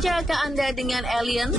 Percayakah Anda dengan alien?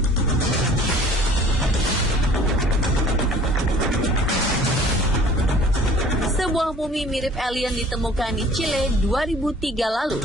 Sebuah mumi mirip alien ditemukan di Chile 2003 lalu.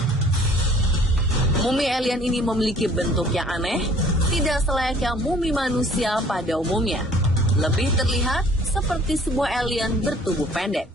Mumi alien ini memiliki bentuk yang aneh, tidak selayaknya mumi manusia pada umumnya. Lebih terlihat seperti sebuah alien bertubuh pendek.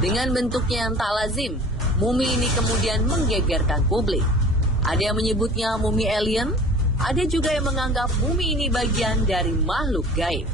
Dengan bentuknya yang tak lazim, mumi ini kemudian menggegerkan publik. Ada yang menyebutnya mumi alien, ada juga yang menganggap mumi ini bagian dari makhluk gaib.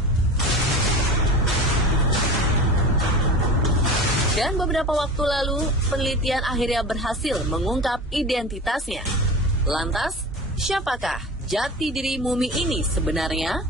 Dan beberapa waktu lalu, penelitian akhirnya berhasil mengungkap identitasnya. Lantas, siapakah jati diri mumi ini sebenarnya?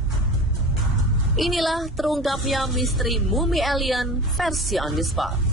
Inilah terungkapnya misteri mumi alien versi on the spot.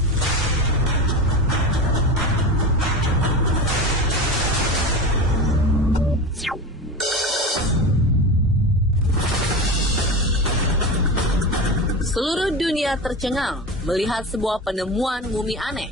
Tercengang melihat sebuah penemuan mumi aneh.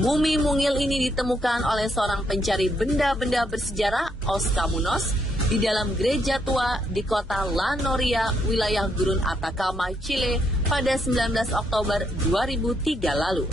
Mumi mungil ini ditemukan oleh seorang pencari benda-benda bersejarah Oscar Munoz di dalam gereja tua di kota La Noria, wilayah Gurun Atacama, Chile pada 19 Oktober 2003 lalu.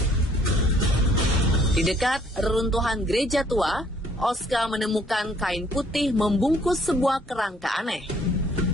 Di dekat reruntuhan gereja tua, Oscar menemukan kain putih membungkus sebuah kerangka aneh.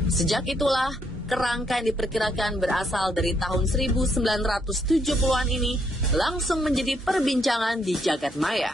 Sejak itulah, kerangka yang diperkirakan berasal dari tahun 1970-an ini langsung menjadi perbincangan di jagat maya.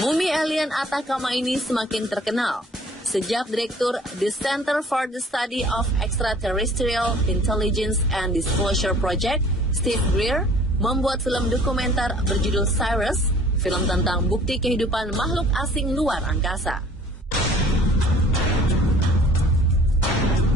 Mumi alien Atacama ini semakin terkenal sejak Direktur The Center for the Study of Extraterrestrial Intelligence and Disclosure Project, Steve Greer, membuat film dokumenter berjudul Cyrus, film tentang bukti kehidupan makhluk asing luar angkasa.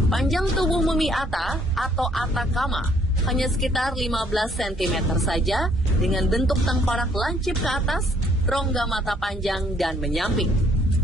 Panjang tubuh mumi Ata atau Atacama hanya sekitar 15 cm saja dengan bentuk tengkorak lancip ke atas, rongga mata panjang dan menyamping.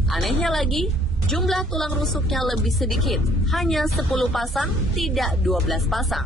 Anehnya lagi, jumlah tulang rusuknya lebih sedikit, hanya 10 pasang, tidak 12 pasang.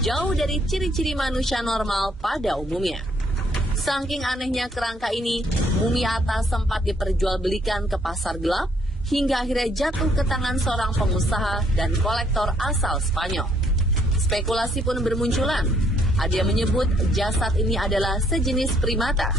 Jauh dari ciri-ciri manusia normal pada umumnya. Saking anehnya kerangka ini, mumi Ata sempat diperjualbelikan ke pasar gelap hingga akhirnya jatuh ke tangan seorang pengusaha dan kolektor asal Spanyol. Spekulasi pun bermunculan. Ada yang menyebut jasad ini adalah sejenis primata,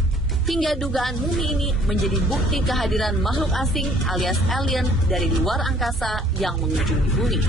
hingga dugaan mumi ini menjadi bukti kehadiran makhluk asing alias alien dari luar angkasa yang mengunjungi bumi.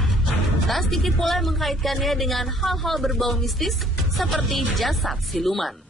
Tak sedikit pula mengkaitkannya dengan hal-hal berbau mistis seperti jasad siluman.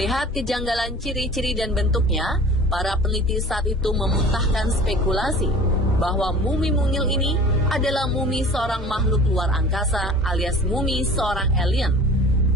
Melihat kejanggalan ciri-ciri dan bentuknya, para peneliti saat itu memuntahkan spekulasi bahwa mumi mungil ini adalah mumi seorang makhluk luar angkasa alias mumi seorang alien.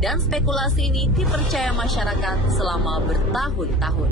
Dan spekulasi ini dipercaya masyarakat selama bertahun-tahun.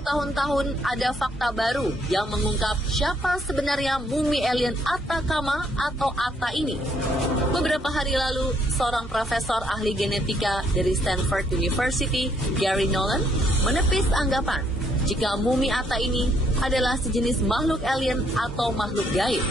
Bertahun-tahun ada fakta baru yang mengungkap siapa sebenarnya mumi alien Atacama atau Ata ini. Beberapa hari lalu, seorang profesor ahli genetika dari Stanford University, Gary Nolan, menepis anggapan jika mumi Ata ini adalah sejenis makhluk alien atau makhluk gaib.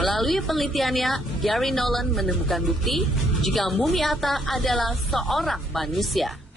Melalui penelitiannya, Gary Nolan menemukan bukti jika mumi Ata adalah seorang manusia.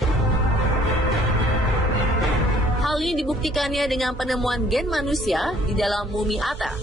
Hal ini dibuktikannya dengan penemuan gen manusia di dalam mumi Ata.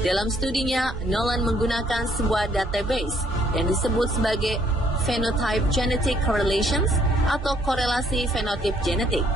Dalam studinya, Nolan menggunakan sebuah database yang disebut sebagai Phenotype Genetic Correlations atau korelasi fenotip genetik.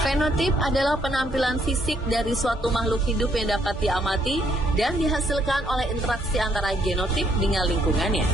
Fenotip adalah penampilan fisik dari suatu makhluk hidup yang dapat diamati dan dihasilkan oleh interaksi antara genotip dengan lingkungannya.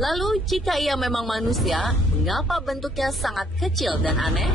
Lalu jika ia memang manusia, mengapa bentuknya sangat kecil dan aneh?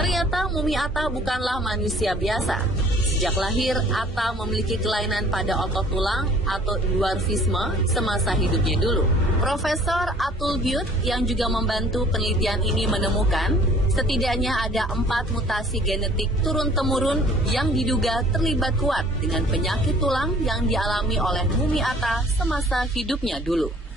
Ternyata mumi Atta bukanlah manusia biasa. Sejak lahir, Atta memiliki kelainan pada otot tulang atau dwarfisme semasa hidupnya dulu. Profesor Atul Butte yang juga membantu penelitian ini menemukan Setidaknya ada empat mutasi genetik turun-temurun yang diduga terlibat kuat dengan penyakit tulang yang dialami oleh Mumi Ata semasa hidupnya dulu.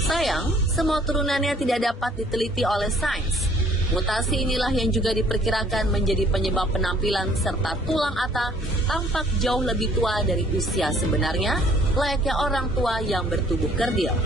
Sayang, semua turunannya tidak dapat diteliti oleh sains. Mutasi inilah yang juga diperkirakan menjadi penyebab penampilan serta tulang Ata tampak jauh lebih tua dari usia sebenarnya, layaknya orang tua yang bertubuh kerdil.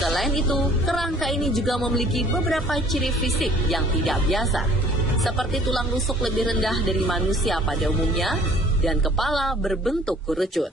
Selain itu, kerangka ini juga memiliki beberapa ciri fisik yang tidak biasa, seperti tulang rusuk lebih rendah dari manusia pada umumnya dan kepala berbentuk kerucut.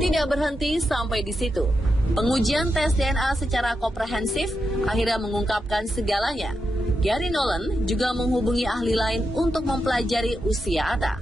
Tidak berhenti sampai di situ. Pengujian tes DNA secara komprehensif akhirnya mengungkapkan segalanya, Gary Nolan juga menghubungi ahli lain untuk mempelajari usia Atta.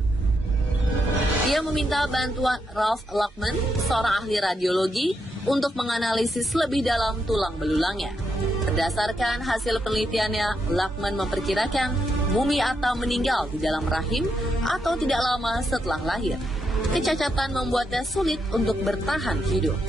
Ia meminta bantuan Ralph Lockman, seorang ahli radiologi, untuk menganalisis lebih dalam tulang belulangnya. Berdasarkan hasil penelitiannya, Lockman memperkirakan mumi Atta meninggal di dalam rahim atau tidak lama setelah lahir. Kecacatan membuatnya sulit untuk bertahan hidup.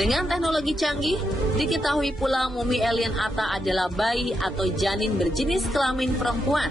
Dengan teknologi canggih, diketahui pula mumi alien Atta adalah bayi atau janin berjenis kelamin perempuan.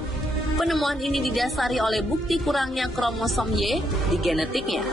Penemuan ini didasari oleh bukti kurangnya kromosom Y di genetiknya.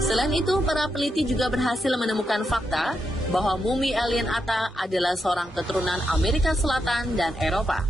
Selain itu, para peneliti juga berhasil menemukan fakta bahwa mumi alien Atta adalah seorang keturunan Amerika Selatan dan Eropa.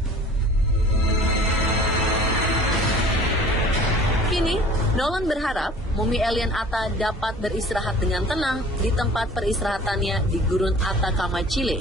Kini, Nolan berharap mumi alien Atta dapat beristirahat dengan tenang di tempat peristirahatannya di gurun Atacama, Chile.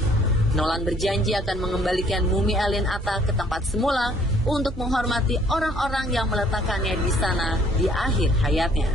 Nolan berjanji akan mengembalikan mumi alien Atta ke tempat semula untuk menghormati orang-orang yang meletakkannya di sana di akhir hayatnya.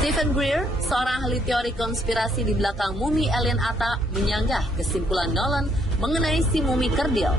Stephen Greer, seorang ahli teori konspirasi di belakang mumi alien Atta, menyanggah kesimpulan Nolan mengenai si mumi kerdil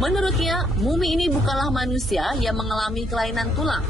Menurutnya, mumi ini bukanlah manusia yang mengalami kelainan tulang.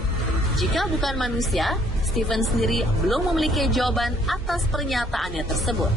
Jika bukan manusia, Stephen sendiri belum memiliki jawaban atas pernyataannya tersebut.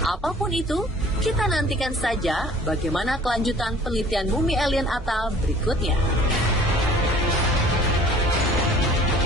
Apa pun itu, kita nantikan saja bagaimana kelanjutan penelitian mumi alien Atta berikutnya.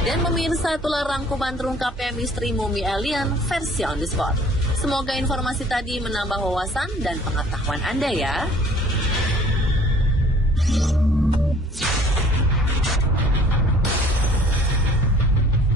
Dan pemirsa itulah rangkuman terungkapnya misteri mumi alien versi on the spot. Semoga informasi tadi menambah wawasan dan pengetahuan Anda ya.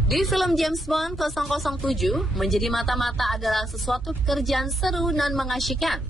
Di film James Bond 007, menjadi mata-mata adalah sesuatu pekerjaan seru dan mengasyikan.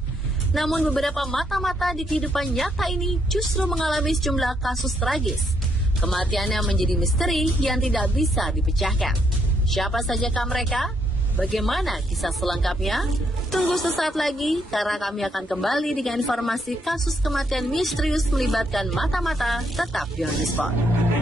Namun beberapa mata-mata di kehidupan nyata ini justru mengalami sejumlah kasus tragis. Kematiannya menjadi misteri yang tidak bisa dipecahkan. Siapa sajakah mereka? Bagaimana kisah selengkapnya? Tunggu sesaat lagi karena kami akan kembali dengan informasi kasus kematian misterius melibatkan mata-mata tetap di On The Spot.